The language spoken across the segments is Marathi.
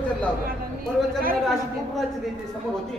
प्रवचन लावलं प्रवचन अशी कुपराची देते समोर होती.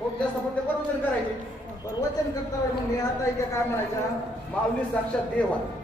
खूप जास्त फक्त प्रवचन करायचे. प्रवचन करता वेळी मग नेहाता इथे काय म्हणायच्या? माऊली साक्षात देव आहे.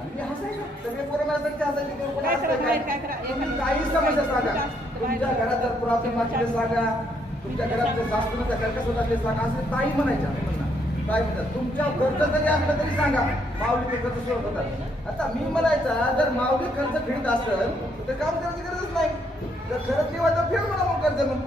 आणि मी हसायचं. सगळे पोरं हसायचे देव काय काय? काय तुम्ही काही समस्या सांगा. तुमच्या घरात जर असले सांगा तुमच्या घरात जर असले सांगा. असं ताई म्हणायच्या. ताई म्हणतात तुमच्या कर्ज जरी असलं तरी सांगा. माऊली ते कर्ज सोडत होतात. आता मी म्हणायचा जर माऊली कर्ज फेडत असेल तर काम करायची गरजच नाही. जर खरंच देवाचं फेड म्हणा मग कर्ज मग.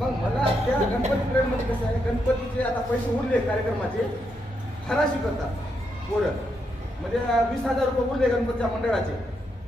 मग मला त्या गणपती पिरियडमध्ये कसं आहे गणपतीचे आता पैसे उरले कार्यक्रमाचे हराशी करतात पोरं. म्हणजे वीस हजार रुपये उरले गणपतीच्या मंडळाचे.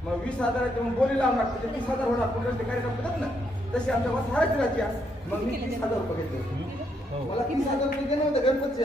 मग वीस हजाराचे मग बोली लावणार म्हणजे वीस हजार होणार मंडळाचे कार्यक्रम होतात ना. तसे आमच्या गावात हराशी राहायची मग मी तीस हजार रुपये घेतले. मला तीस हजार रुपये गेले होते गणपतीचे.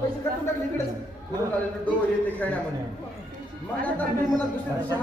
पैसे काढून टाकले इकडेच. फिरून आलेले डो हे ते खेळण्यामध्ये. मग आता मी मला दुसऱ्या दिवशी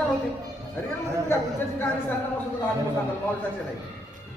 होते. रिअलमध्ये का? पिक्चरची कहाणी सांगणार असं तुला आम्ही सांगाल मावळताचे नाही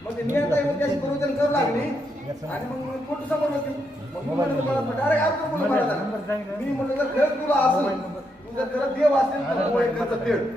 मग ते नियंत्रण येऊन त्याची प्रवचन करू लागली. आणि मग फोटो समोर होती मग मी म्हणलं मला डायरेक्ट अर्थ बोलून मला. मी म्हणलं जर खरंच तुला असेल तू जर खरंच देव असेल तर पोळे करतं फेड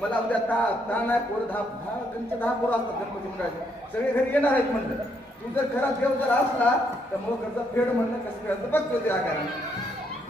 मला उद्या ता ता नाही पोरं दहा दहा दहा पोरं असतात गणपती मंडळाचे. सगळे घरी येणार आहेत म्हणलं. तू जर खराच देव जर असला तर मग कर्ज फेड म्हणलं कसं करायचं बघतो ते आकाराने.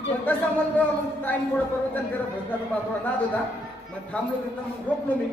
कसा म्हणलं मग टाईम थोडं परिवर्तन करत भजनाचा मला थोडा नाद होता. मग थांबलो तिथं मग झोपलो मी.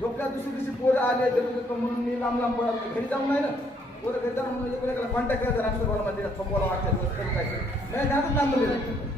झोपल्या दुसऱ्या दिवशी पोरं आले जरूर म्हणून मी लांब लांब पळालो घरी जाऊन नाही ना पोरं घरी जाऊन म्हणून एकमेकाला कॉन्टॅक्ट करायचा राष्ट्र बोला म्हणजे वाटतं दिवस काय नाही जातच थांबलो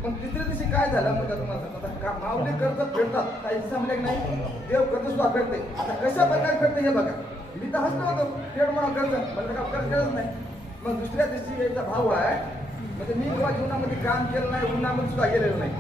मग तिसऱ्या दिवशी काय झालं मग आता तुम्हाला सांगतो आता का माऊले कर्ज फेडतात काही समजलं नाही. देव कर्ज सुद्धा फेडते. आता कशा प्रकारे फेडते हे बघा. मी तर हसलो होतो फेड म्हणा कर्ज. म्हणजे का कर्ज नाही. मग दुसऱ्या दिवशी याचा भाऊ आहे म्हणजे मी जेव्हा जीवनामध्ये काम केलं नाही उन्हामध्ये सुद्धा गेलेलं नाही.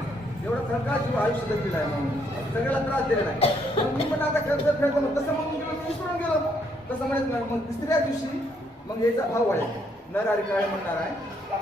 एवढा प्रकाश जीव आयुष्य जगलेला आहे म्हणून. सगळ्याला त्रास दिलेला आहे. मग मी पण आता कर्ज फेडतो मग तसं म्हणून गेलो मी विसरून गेलो. तसं म्हणत नाही मग तिसऱ्या दिवशी मग याचा वाढेल. आहे नरहरी काळे म्हणणार आहे.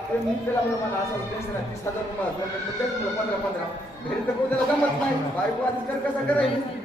तर मी त्याला म्हणलं मला असं टेन्शन आहे तीस हजार रुपये पंधरा पंधरा. घरी तर कोण त्याला गमत नाही. बायको आधी कर कसा करायची?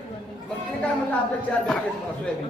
मग ते काय म्हणलं आपल्या चार बॅग आहेत सोयाबीन.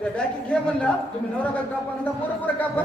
त्या बॅगी घे म्हणलं तुम्ही नवरा बॅग कापा नंतर पोरं पोरं कापा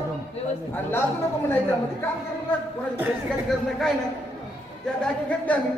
आणि लाजू नको म्हणलं याच्यामध्ये. काम कर म्हणलं कोणाची पैसे काही गरज नाही काय नाही. त्या बॅगी घेतली आम्ही.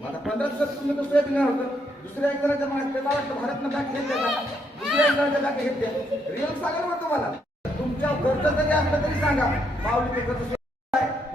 मला पंधरा दिवसात तुम्ही तर सोयाबीन होतं. दुसऱ्या एक जणांच्या मागे त्याला वाटतं भारतनं बॅग घेतल्या का? दुसऱ्या एक जणांच्या बॅग घेतल्या. रिअल सांगायला ना मला. तुमच्या खर्च जरी असलं तरी सांगा. माऊली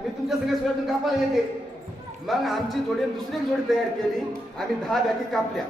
मी तुमच्या सगळे सोयाबीन कापायला येते. मग आमची जोडी दुसरी जोडी तयार केली. आम्ही दहा बॅगी कापल्या.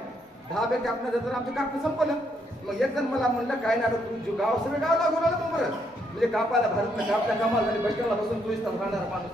दहा बॅग कापण्यानंतर आमचं कापणं संपलं मग एक जण मला म्हणलं काय नाही तू जो गाव सगळे गाव लागून आलं तू बरं. म्हणजे कापायला भारत कापल्या कामाला झाली बैठकाला बसून चोवीस तास राहणार माणूस.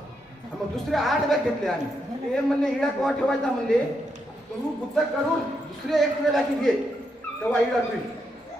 मग दुसरे आठ बॅग घेतले आम्ही. ते म्हणले इडा कवा ठेवायचा? म्हणले तू बुद्ध करून दुसरे एक वेळा बॅगी घे तेव्हा इडा ठेवी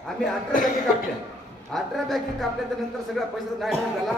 आम्ही अठरा बॅगी कापल्या. अठरा बॅगी कापल्याच्या नंतर सगळा पैसा नाही झाला.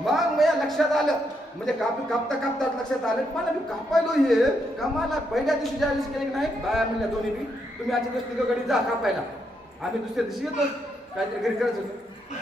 मग माझ्या लक्षात आलं. म्हणजे कापी कापता कापता लक्षात आलं. मला मी कापायलो हे. कामाला पहिल्या दिवशी ज्या दिवशी केली की नाही बाया म्हणल्या दोन्ही मी तुम्ही आजच्या दिवस तिघं गडी जा कापायला. आम्ही दुसऱ्या दिवशी येतो. काहीतरी घरी करत होतो.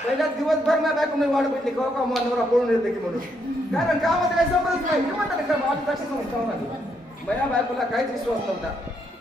पहिल्या दिवसभर माझ्या बायको मी वाट बघितली का का नवरा पळून येते की म्हणून. कारण गावात काही समजत नाही. मी म्हणतात का माझी लक्ष समजता माझ्या बायकोला काहीच विश्वास नव्हता.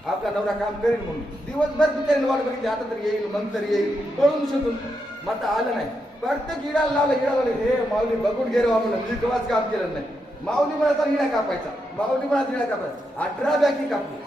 आपला नवरा काम करेल म्हणून. दिवसभर बिचारीने वाट बघितली आता तरी येईल मग तरी येईल पळून शोधून मग आता आलं नाही. प्रत्येक इडाला लावलं इडा लावलं. हे माऊली बघून गेलो म्हणून मी कवाच काम केलं नाही. माऊली म्हणाचा हिडा कापायचा. माऊली म्हणाचा इडा कापायचा. अठरा बॅगी कापली.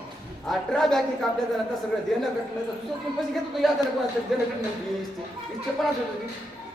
अठरा बॅगी कापल्याच्या नंतर सगळं देणं कटलं तर तुम्ही पैसे घेतो तो या जरा कोणाचं देणं कटलं वीस वीसशे पन्नास होती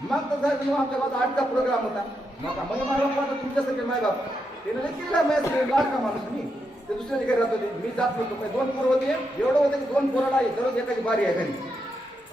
मग तर साहेब मग आमच्या बाबा आठचा प्रोग्राम होता. मग आता मला माय तुमच्यासारखे माय बाप. त्यानं नाही केला मॅच लाडका माणूस मी. ते दुसऱ्या घरी राहत होते. मी जात नव्हतो. दोन पोरं होते. एवढं होतं की दोन पोरं आहे दररोज एकाची बारी आहे घरी.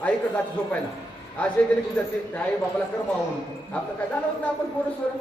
आईकडे जाते झोपायला. आज हे गेले की जाते त्या आई बाबाला कर म्हणून आपलं काय जाणवत नाही आपण पोरं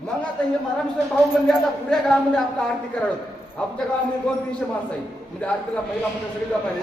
मग आता हे महाराष्ट्र भाऊ म्हणजे आता पुढ्या काळामध्ये आपला आरती करावं. आमच्या गावामध्ये दोन तीनशे माणसं आहे म्हणजे आरतीला महिला म्हणजे सगळी जा पाहिजे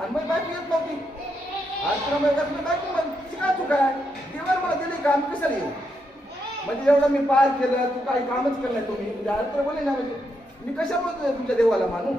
आणि मग बायको येत नव्हती. आरतीला महिला तुम्ही बायको म्हणजे काय तू काय देवाला मला दिले काम कशाला येऊ? म्हणजे एवढं मी पार केलं तू काही कामच केलं नाही तुम्ही. म्हणजे आरतीला बोले ना म्हणजे मी कशा बोलतोय तुमच्या देवाला मानू?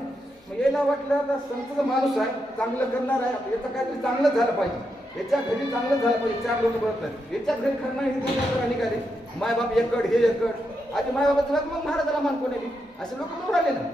मग याला वाटलं आता संतचा माणूस आहे चांगलं करणार आहे. याचं काहीतरी चांगलं झालं पाहिजे. याच्या घरी चांगलं झालं पाहिजे चार लोक बघतात नाही याच्या घरी खरणं हे दुसऱ्या निघाले मायबाप एकड हे एकड आधी माय बाबा मग महाराजाला मान कोणी असे लोक म्हणून राहिले ना.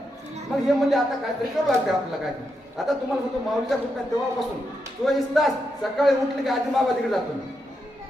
मग हे म्हणजे आता काहीतरी करू लागते आपल्याला काय आता तुम्हाला सांगतो माऊलीच्या सुट्ट्यात तेव्हापासून चोवीस तास सकाळी उठले की आधी मावा तिकडे जातो.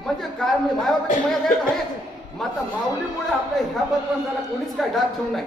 म्हणजे काय म्हणजे मायाबापाची मया काय आहेच. मग आता माऊलीमुळे आपल्या ह्या बदलांना कोणीच काय डाग ठेवू नाही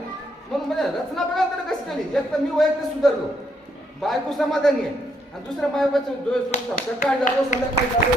म्हणून म्हणजे रचना बघा तर कशी केली एक तर मी वैयक्तिक सुधारलो. बायको समाधानी आहे. आणि दुसऱ्या मायबाचं डोळे सकाळी जातो संध्याकाळी जातो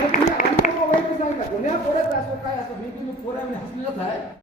मग तुम्ही अनुभव मोबाईल सांगा कोण्या पोराचं असो काय असो? मी तुम्ही पोरा हसलेलाच आहे.